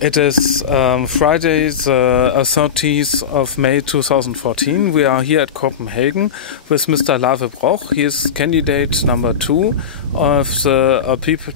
It is um, Friday, the 30th of May 2014. We are here at Copenhagen with Mr. Lave Broch. He is candidate number two of the, uh, people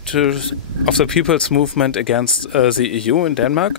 of the People's Movement Against uh, the EU in Denmark.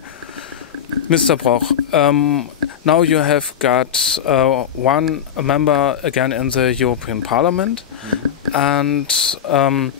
Mr. Broch, um, now you have got uh, one member again in the European Parliament, mm -hmm. and um,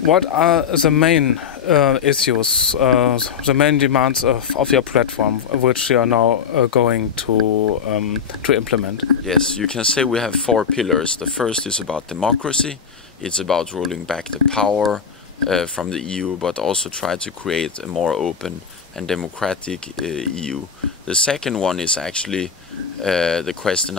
what are the main uh, issues, uh, the main demands of, of, your platform, which you are now uh, going to um, to implement? Yes, you can say we have four pillars. The first is about democracy. It's about rolling back the power uh, from the EU, but also try to create a more open and democratic uh, EU. The second one is actually the question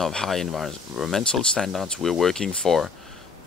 of high environmental standards. We're working for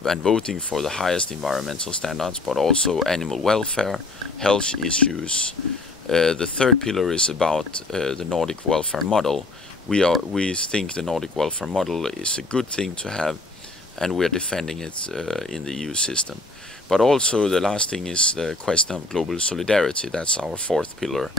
and voting for the highest environmental standards, but also animal welfare, health issues. Uh, the third pillar is about uh, the Nordic welfare model. We are we think the Nordic welfare model is a good thing to have, and we are defending it uh, in the EU system. But also the last thing is the question of global solidarity. That's our fourth pillar.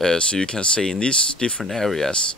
Uh, so you can say in these different areas,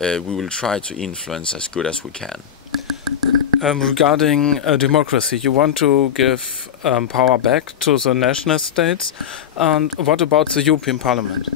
uh, we will try to influence as good as we can. Um, regarding uh, democracy, you want to give um, power back to the national states. And what about the European Parliament?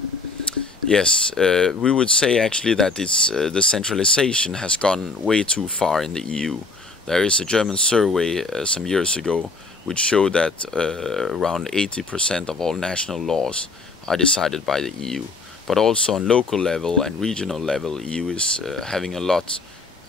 Yes, uh, we would say actually that it's, uh, the centralization has gone way too far in the EU. There is a German survey uh, some years ago which showed that uh, around 80% of all national laws are decided by the EU. But also on local level and regional level, EU is uh, having a lot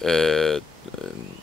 uh,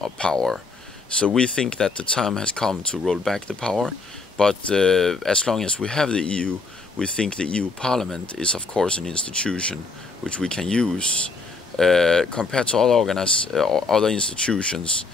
of power. So we think that the time has come to roll back the power. But uh, as long as we have the EU, we think the EU Parliament is, of course, an institution which we can use. Uh, compared to all uh, other institutions,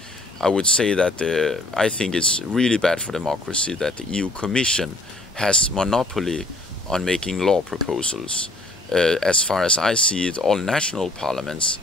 I would say that uh, I think it's really bad for democracy that the EU Commission has monopoly on making law proposals. Uh, as far as I see it, all national parliaments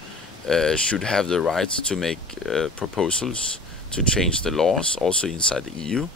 uh, should have the right to make uh, proposals to change the laws, also inside the EU.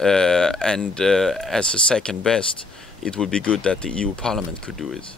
Uh, and uh, as a second best, it would be good that the EU Parliament could do it.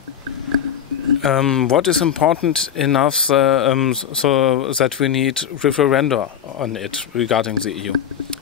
Um, what is important enough uh, um, so that we need referenda on it regarding the EU?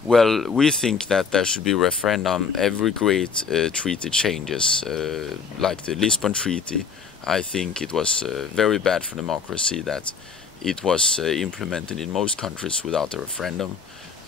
Well, we think that there should be referendum every great uh, treaty changes, uh, like the Lisbon Treaty. I think it was uh, very bad for democracy that it was uh, implemented in most countries without a referendum.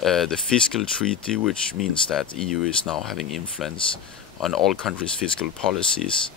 Uh, the fiscal treaty, which means that EU is now having influence on all countries' fiscal policies,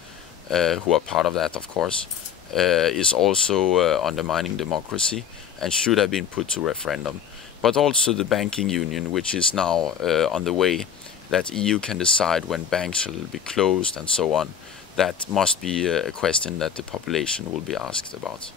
uh, who are part of that, of course, is also undermining democracy and should have been put to referendum but also the banking union, which is now uh, on the way, that EU can decide when banks shall be closed and so on. That must be a question that the population will be asked about.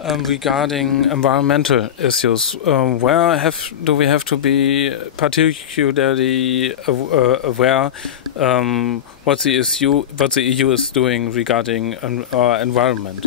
Um, regarding environmental issues, uh, where have do we have to be particularly uh, aware um, what the EU what the EU is doing regarding our environment?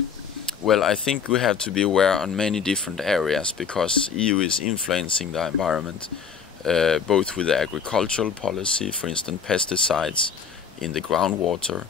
Well, I think we have to be aware on many different areas because EU is influencing the environment, uh, both with the agricultural policy, for instance, pesticides in the groundwater.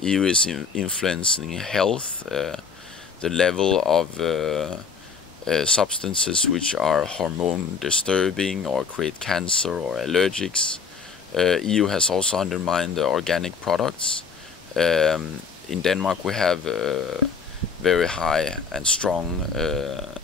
EU is in influencing health, uh, the level of uh, uh substances which are hormone disturbing or create cancer or allergics. Uh, EU has also undermined the organic products. Um, in Denmark, we have uh, very high and strong uh,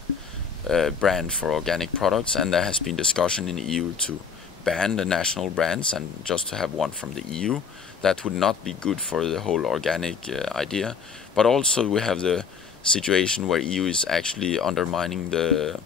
uh, brand for organic products, and there has been discussion in the EU to ban the national brands and just to have one from the EU. That would not be good for the whole organic uh, idea. But also we have the situation where EU is actually undermining the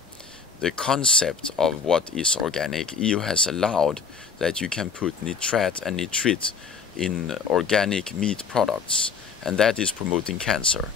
the concept of what is organic. EU has allowed that you can put nitrate and nitrite in organic meat products, and that is promoting cancer.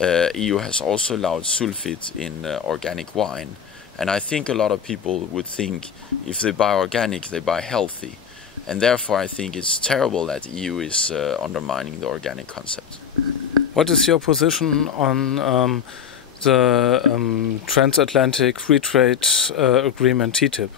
Uh, EU has also allowed sulfite in uh, organic wine. And I think a lot of people would think if they buy organic, they buy healthy. And therefore, I think it's terrible that EU is uh, undermining the organic concept. What is your position on um, the um, transatlantic free trade uh, agreement TTIP?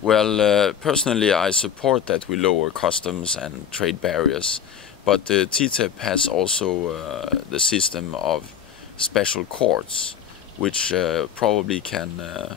Well, uh, personally, I support that we lower customs and trade barriers But the TTIP has also uh, the system of special courts, which uh, probably can uh,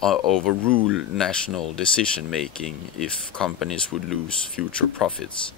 overrule national decision making if companies would lose future profits.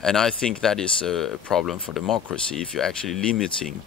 And I think that is a problem for democracy if you're actually limiting,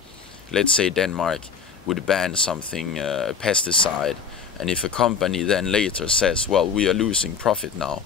let's say Denmark would ban something, uh, a pesticide, and if a company then later says, well, we are losing profit now,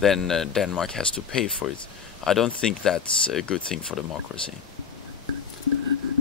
then uh, Denmark has to pay for it. I don't think that's a good thing for democracy.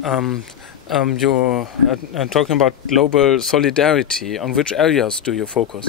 Um, um, you're uh, talking about global solidarity. On which areas do you focus?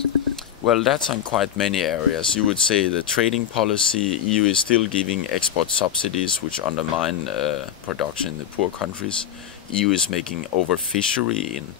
Well, that's on quite many areas. You would say the trading policy, EU is still giving export subsidies which undermine uh, production in the poor countries. EU is making overfishery in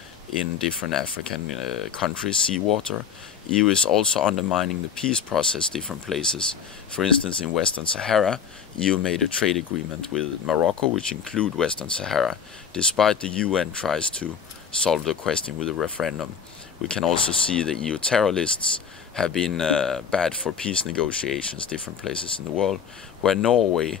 in different African uh, countries, seawater. EU is also undermining the peace process different places. For instance, in Western Sahara, EU made a trade agreement with Morocco, which include Western Sahara, despite the UN tries to solve the question with a referendum. We can also see the EU terror lists have been uh, bad for peace negotiations different places in the world, where Norway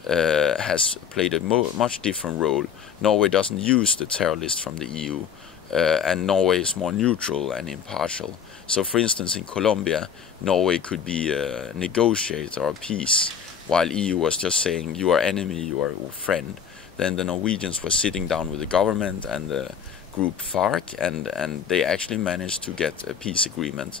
uh, has played a much different role. Norway doesn't use the terror lists from the EU, uh, and Norway is more neutral and impartial. So, for instance, in Colombia, Norway could be a negotiator of peace, while EU was just saying you are enemy, you are friend. Then the Norwegians were sitting down with the government and the group FARC, and and they actually managed to get a peace agreement.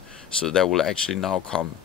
So there will actually now come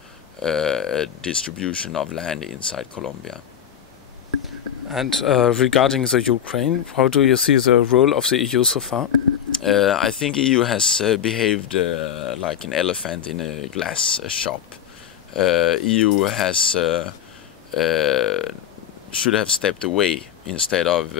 uh, a distribution of land inside Colombia. And uh, regarding the Ukraine, how do you see the role of the EU so far? Uh, I think EU has uh, behaved uh, like an elephant in a glass shop. Uh, EU has uh, should have stepped away instead of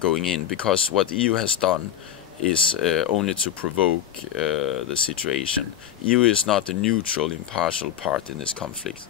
going in because what EU has done is only to provoke the situation. EU is not a neutral, impartial part in this conflict.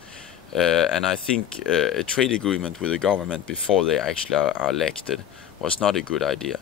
Uh, and I think uh, a trade agreement with the government before they actually are elected was not a good idea.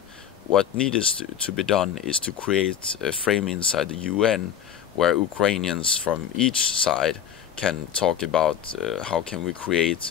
What needs to, to, be done is to create a frame inside the UN where Ukrainians from each side can talk about uh, how can we create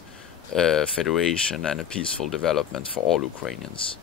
a federation and a peaceful development for all Ukrainians.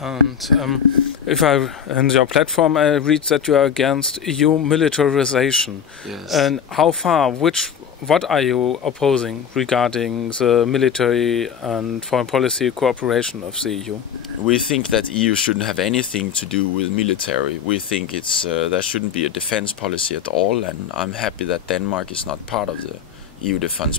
And um, if I in your platform I read that you are against EU militarization. Yes. And how far? Which? What are you opposing regarding the military and foreign policy cooperation of the EU? We think that EU shouldn't have anything to do with military. We think it's uh, there shouldn't be a defense policy at all, and I'm happy that Denmark is not part of the EU defense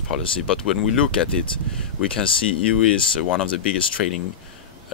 policy. But when we look at it, we can see EU is one of the biggest trading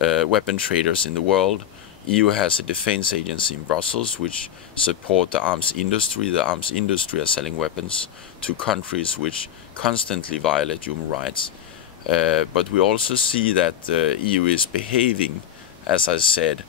uh, weapon traders in the world. EU has a defense agency in Brussels which support the arms industry. The arms industry are selling weapons to countries which constantly violate human rights. Uh, but we also see that the EU is behaving, as I said,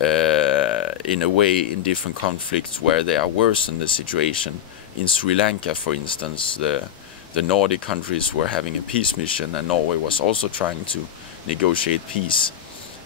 uh, in a way in different conflicts where they are worsen the situation. In Sri Lanka, for instance, the, the Nordic countries were having a peace mission and Norway was also trying to negotiate peace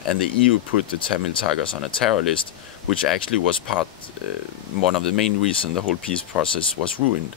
and the EU put the Tamil Tigers on a terror list, which actually was part uh, one of the main reasons the whole peace process was ruined,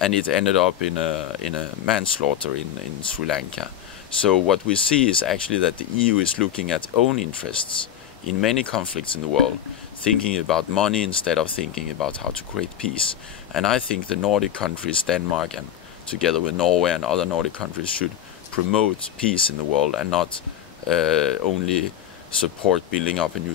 and it ended up in a in a manslaughter in in Sri Lanka. So what we see is actually that the EU is looking at own interests in many conflicts in the world, thinking about money instead of thinking about how to create peace. And I think the Nordic countries, Denmark, and together with Norway and other Nordic countries, should promote peace in the world and not uh, only support building up a new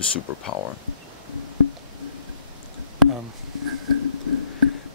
superpower. Um,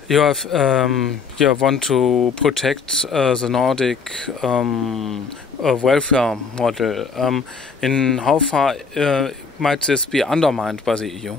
you have um, you want to protect uh, the Nordic um, uh, welfare model. Um, in how far uh, might this be undermined by the EU?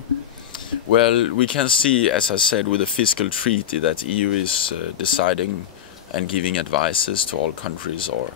Well, we can see, as I said, with the fiscal treaty, that EU is uh, deciding and giving advices to all countries or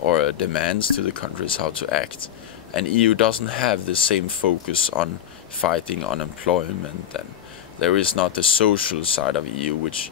or uh, demands to the countries how to act and EU doesn't have the same focus on fighting unemployment and there is not the social side of EU which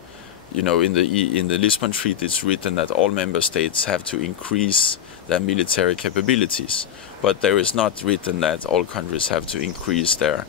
you know in the in the Lisbon Treaty it's written that all member states have to increase their military capabilities but there is not written that all countries have to increase their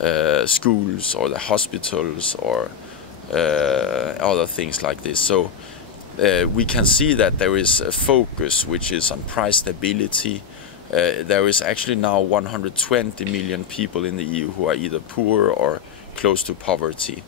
uh, schools or the hospitals or uh, other things like this so uh, we can see that there is a focus which is on price stability. Uh, there is actually now 120 million people in the EU who are either poor or close to poverty.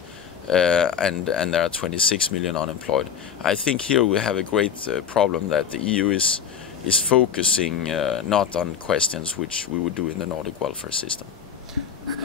Uh, and and there are 26 million unemployed. I think here we have a great uh, problem that the EU is is focusing uh, not on questions which we would do in the Nordic welfare system.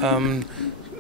Um,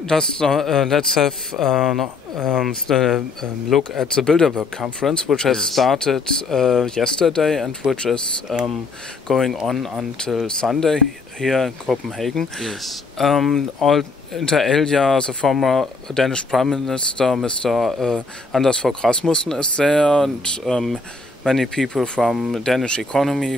just uh, let's have uh, um, the, um, look at the Bilderberg conference, which has yes. started uh, yesterday and which is um, going on until Sunday here in Copenhagen. Yes. Um, all inter alia, the former Danish Prime Minister, Mr. Uh, Anders Fogh Rasmussen, is there, and um, many people from Danish economy,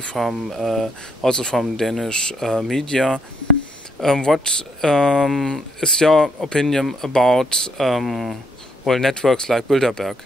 from uh, also from Danish uh, media. Um, what um, is your opinion about um, well networks like Bilderberg?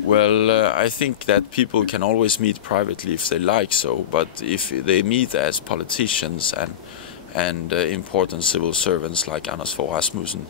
Well, uh, I think that people can always meet privately if they like so, but if they meet as politicians and and uh, important civil servants like Anders Fogh Rasmussen,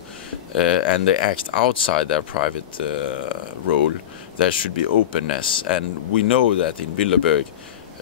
uh, and they act outside their private uh, role, there should be openness. And we know that in Bilderberg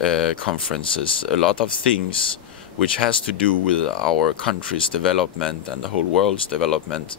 uh, conferences, a lot of things which has to do with our country's development and the whole world's development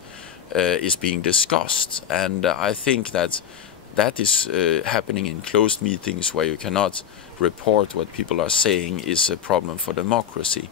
uh, is being discussed. And uh, I think that that is uh, happening in closed meetings where you cannot report what people are saying is a problem for democracy.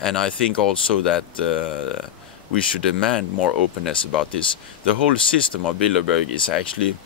And I think also that uh, we should demand more openness about this. The whole system of Bilderberg is actually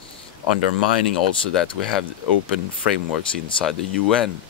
undermining also that we have open frameworks inside the UN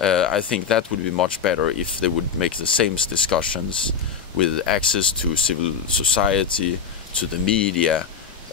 uh, I think that would be much better if they would make the same discussions with access to civil society, to the media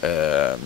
um,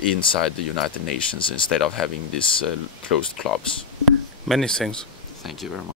inside the United Nations instead of having these uh, closed clubs. Many things. Thank you very much.